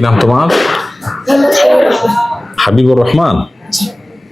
কি নাম তোমার? হাবিবুর রহমান?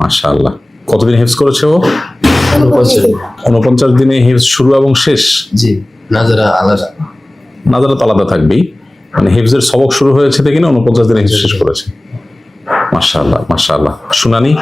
মাশাআল্লাহ। কতদিন হেফজ করেছে ও? উনপঞ্চাশ দিনে। হেফজ শুরু এবং শেষ? জি নাজারা আলাদা। নাজারাত আলাদা থাকবেই। মানে হেফজের সবক শুরু হয়েছে দেখি না উনপঞ্চাশ দিনে হেফজ শেষ করেছে। মাশাআল্লাহ মাশাআল্লাহ। শুনানি?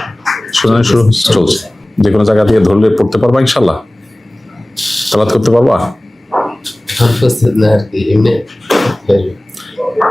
শুনানি শুরু চলছে। যে কোনো জায়গা দিয়ে ধরলে পড়তে পারবা ইনশাল্লাহ তালাত করতে পারবা? এমনি।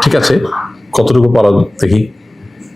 ঠিক আছে। কতটুকু পারা দেখি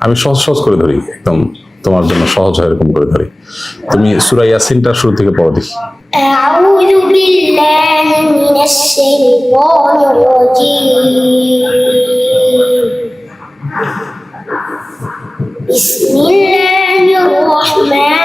আমি সহজ সহজ করে ধরি একদম তোমার জন্য সহজ হয় এরকম করে ধরি তুমি সুরা ইয়াসিনটা শুরু থেকে পড়ো দেখি أعوذ بالله من الشيطان الرجيم بسم الله الرحمن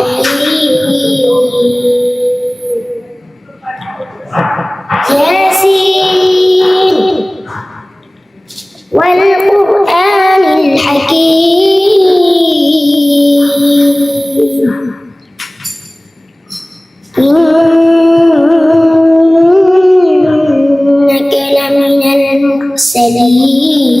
المرسلين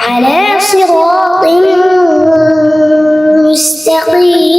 على صراط مستقيم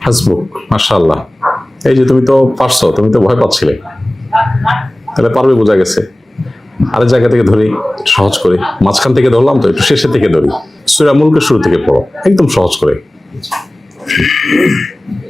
হাসবুক মাশাআল্লাহ এই যে তুমি তো পারছো তুমি তো ভয় পাচ্ছিলে তাহলে পারবে বোঝা গেছে আরেক জায়গা থেকে ধরি সহজ করে মাঝখান থেকে ধরলাম তো একটু শেষের থেকে ধরি সুরা মুলকে শুরু থেকে পড়ো একদম সহজ করে أعوذ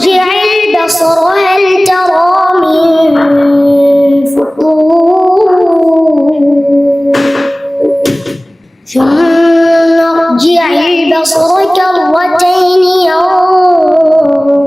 ارجع البصر هل ترى من فطور. ثم ارجع البصر كرتين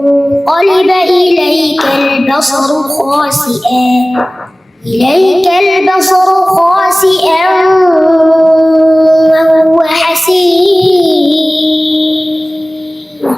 ينقلب إليك البصر خاسئا. إليك البصر خاسئا وهو حسير.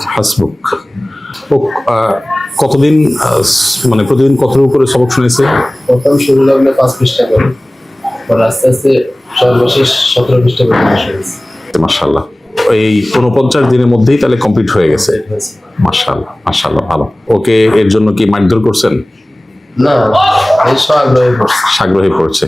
حسبك. আহ, কতদিন মানে প্রতিদিন কতটুকু করে সবক শুনেছে? প্রথম শুরু লাগলে পাঁচ পৃষ্ঠা করে। পর আস্তে আস্তে সর্বশেষ সতেরো পৃষ্ঠা পর্যন্ত শুনেছি। মাশাআল্লাহ। এই উনপঞ্চাশ দিনের মধ্যেই তাহলে কমপ্লিট হয়ে গেছে? মাশাআল্লাহ মাশাআল্লাহ ভালো। ওকে এর জন্য কি মারধর করছেন? না আগ্রহে পড়ছে সাগ্রহে পড়ছে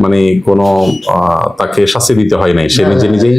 মানে কোনো তাকে শাস্তি দিতে হয় নাই সে নিজে নিজেই?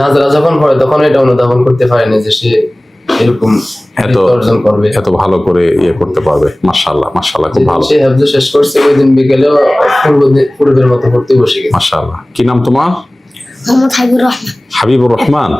নাজরা যখন পড়ে তখন এটা অনুধাবন করতে পারেনি যে সে এরকম এত অর্জন করবে। এত ভালো করে ইয়ে করতে পারবে। মাশাআল্লাহ মাশাআল্লাহ খুব ভালো। সে হেফজ শেষ করছে ওই দিন দিন- পূর্বের মতো পড়তে বসে গেছে। মাশাআল্লাহ। কি নাম তোমার? মোহাম্মদ হাবিবুর রহমান। হাবিবুর রহমান?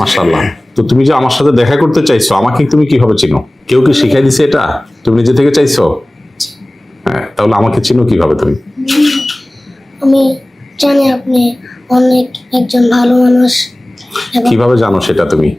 মাশাআল্লাহ। তো তুমি যে আমার সাথে দেখা করতে চাইছো আমাকে তুমি কীভাবে চিনো? কেউ কি শিখাই দিছে এটা? তুমি নিজে থেকে চাইছো? হ্যাঁ তাহলে আমাকে চিনো কীভাবে তুমি? আমি জানি আপনি অনেক একজন ভালো মানুষ। কীভাবে জানো সেটা তুমি?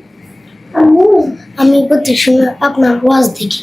আমি প্রত্যেক সময় আপনার ওয়াজ দেখি।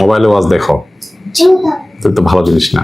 মোবাইলে ওয়াজ দেখো। তো তো ভালো জিনিস না।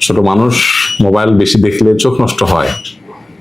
ছোট মানুষ মোবাইল বেশি দেখলে চোখ নষ্ট হয়।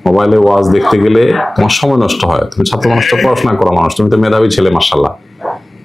মোবাইলে ওয়াজ দেখতে গেলে তোমার সময় নষ্ট হয়। তুমি ছাত্র মানুষ তো পড়াশোনা করা মানুষ তুমি তো মেধাবী ছেলে মার্শাল্লাহ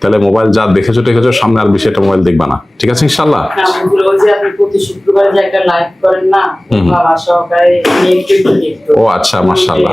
তাহলে মোবাইল যা দেখেছ টেকেছো সামনে আর বেশি একটা মোবাইল দেখবা না। ঠিক আছে ইনশাল্লাহ নামগুলো ওই যে আপনি প্রতি শুক্রবারে যে একটা লাইভ করেন না হুম। বাবা সহকারে নিয়ে একটু একটু। দেখতো। ও আচ্ছা, মাশাআল্লাহ।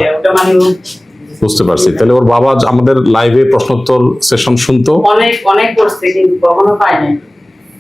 ওটা বুঝতে পারছি। তাহলে ওর বাবা আমাদের লাইভে প্রশ্নোত্তর সেশন শুনতো? অনেক অনেক করছে কিন্তু কখনো পায় নাই।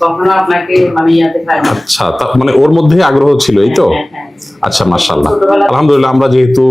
কখনো আপনাকে মানে ইয়াতে পাই না। আচ্ছা মানে ওর মধ্যে আগ্রহ ছিল এই তো? হ্যাঁ, হ্যাঁ। আচ্ছা মাশাল্লাহ আলহামদুলিল্লাহ আমরা যেহেতু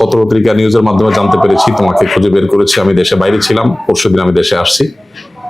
পত্রপত্রিকা নিউজের মাধ্যমে জানতে পেরেছি তোমাকে খুঁজে বের করেছি আমি দেশে বাইরে ছিলাম পরশু দিন আমি দেশে আসছি।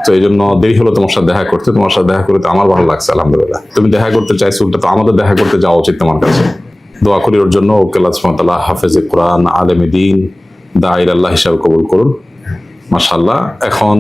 তো এই জন্য দেরি হলো তোমার সাথে দেখা করতে তোমার সাথে দেখা করতে আমার ভালো লাগছে আলহামদুলিল্লাহ। তুমি দেখা করতে চাইছো উল্টা তো আমাদের দেখা করতে যাওয়া উচিত তোমার কাছে। দোয়া করি ওর জন্য ওকে আল্লাহ হাফেজ কোরআন আলেম দিন দায়ের আল্লাহ হিসাবে কবুল করুন। মাশাল্লাহ এখন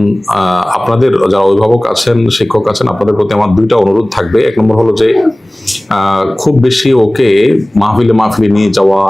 আপনাদের যারা অভিভাবক আছেন শিক্ষক আছেন আপনাদের প্রতি আমার দুইটা অনুরোধ থাকবে। এক নম্বর হলো যে খুব বেশি ওকে মাহফিলে মাহফিলে নিয়ে যাওয়া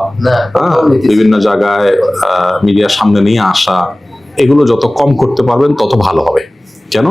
বিভিন্ন জায়গায় মিডিয়ার সামনে নিয়ে আসা এগুলো যত কম করতে পারবেন তত ভালো হবে। কেন?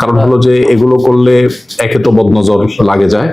কারণ হলো যে এগুলো করলে একে তো বদনজর লাগে যায়।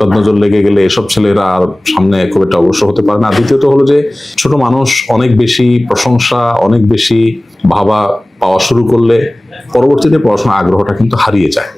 বদনজর লেগে গেলে এসব ছেলেরা আর সামনে খুব একটা অবশ্য হতে পারে না। দ্বিতীয়ত হলো যে, ছোট মানুষ অনেক বেশি প্রশংসা, অনেক বেশি ভাবা পাওয়া শুরু করলে পরবর্তীতে পড়াশোনার আগ্রহটা কিন্তু হারিয়ে যায়।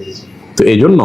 তো এই জন্য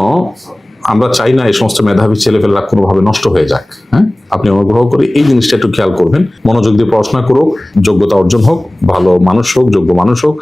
আমরা চাই না এই সমস্ত মেধাবী ছেলেপেলেরা কোনোভাবে নষ্ট হয়ে যাক হ্যাঁ? আপনি অনুগ্রহ করে এই জিনিসটা একটু খেয়াল করবেন। মনোযোগ দিয়ে পড়াশোনা করুক, যোগ্যতা অর্জন হোক, ভালো মানুষ হোক, যোগ্য মানুষ হোক,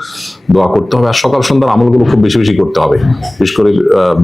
দোয়া করতে হবে। আর সকাল সন্ধ্যার আমলগুলো খুব বেশি বেশি করতে হবে। বিশেষ করে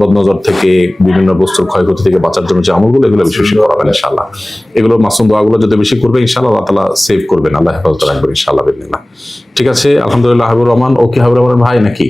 বদনজর থেকে, বিভিন্ন বস্তুর ক্ষয়ক্ষতি থেকে বাঁচার জন্য যে আমলগুলো, এগুলো বেশি বেশি করাবেন ইনশাল্লাহ এগুলো মাসুম দোয়াগুলো যদি বেশি করবে ইনশাল্লাহ আল্লাহ তালা সেভ করবেন। আল্লাহ হেফাজত রাখবেন ইনশাল্লাহ ঠিক আছে? আলহামদুলিল্লাহ, হাবিবুর রহমান। ও কি হাবিবুর রহমানের ভাই নাকি?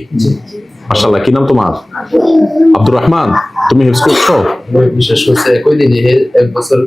মাশাল্লাহ কি নাম তোমার? আব্দুর রহমান, তুমি হিফজ করছ? বিশেষ করছে একই দিনে, এক বছর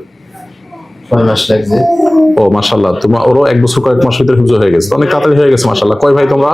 ও মাশাল্লাহ তোমার ওরও এক বছর কয়েক মাস ভিতরে হিফজ হয়ে গেছে। অনেক তাড়াতাড়ি হয়ে গেছে মাশাল্লাহ কয় ভাই তোমরা?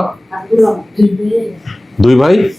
দুই ভাই?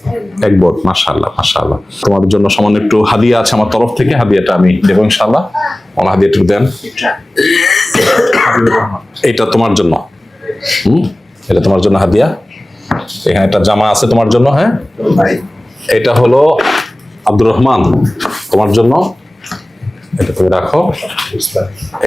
এক বোন মাশাল্লাহ মাশাল্লাহ তোমার জন্য সামান্য একটু হাদিয়া আছে আমার তরফ থেকে হাদিয়াটা আমি দেবো ইনশাল্লাহ আমার হাদিয়া দেন। এটা তোমার জন্য। হুম? এটা তোমার জন্য হাদিয়া। এখানে একটা জামা আছে তোমার জন্য হ্যাঁ? এটা হলো আব্দুর রহমান। তোমার জন্য এটা তুমি রাখো।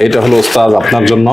এইটা হলো উস্তাদ আপনার জন্য।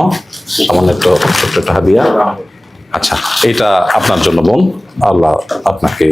আমার একটু ছোট্ট একটা হাদিয়া আচ্ছা এটা আপনার জন্য বোন। আল্লাহ আপনাকে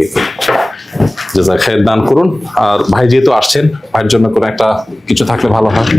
খের দান করুন। আর ভাই যেহেতু আসছেন, ভাইয়ের জন্য কোনো একটা কিছু থাকলে ভালো হয়।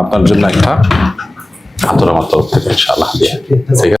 আপনার জন্য একটা। আতর আমার তরফ থেকে ইনশাআল্লাহ। ঠিক আছে